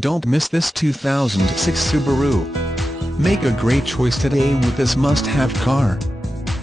Don't miss this 2006 Subaru. Make a great choice today with this must-have car.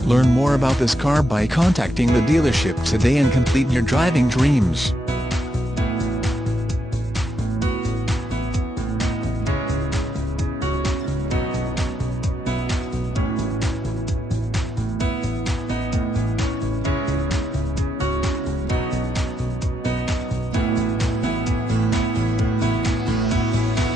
Learn more about this car by contacting the dealership today and complete your driving dreams.